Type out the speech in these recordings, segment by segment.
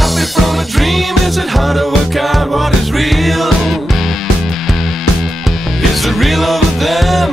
happy from a dream? Is it hard to work out what is real? Is the real over there?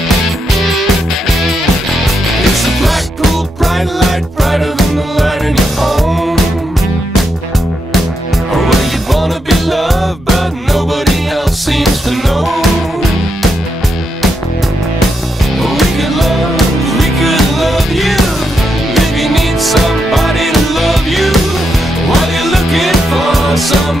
some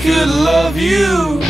could love you.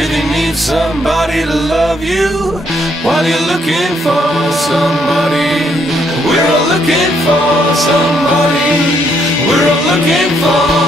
If you need somebody to love you while you're looking for somebody, we're all looking for somebody, we're all looking for.